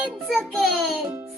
Kids.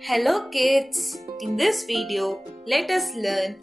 Hello kids! In this video, let us learn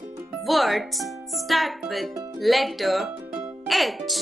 words start with letter H.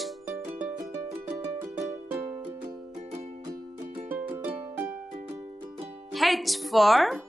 H for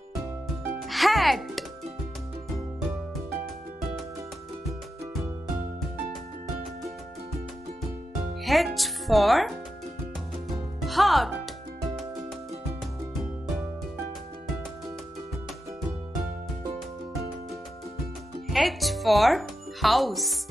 hat. H for hot. H for house.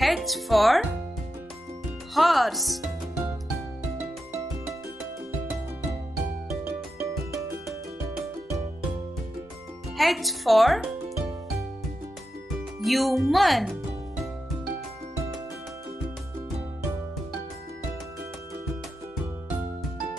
H for horse. H for human.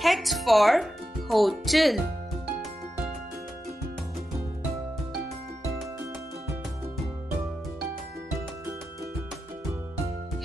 H for hotel.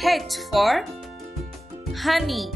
H for honey.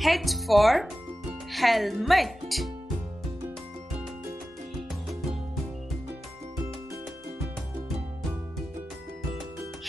H for helmet.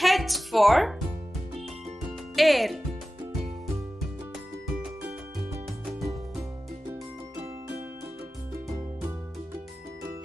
H for air.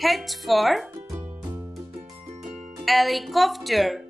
H for helicopter.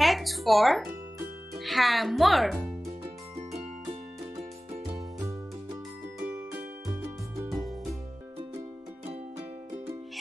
H for hammer.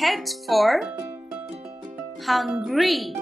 H for hungry.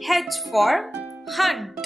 H for hunt.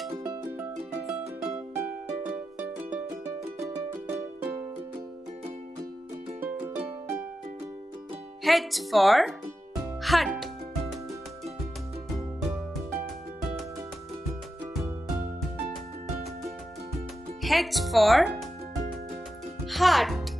H for hut. H for heart.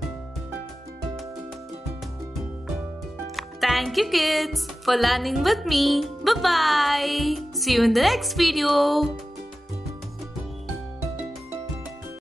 Thank you kids for learning with me. Bye bye. See you in the next video.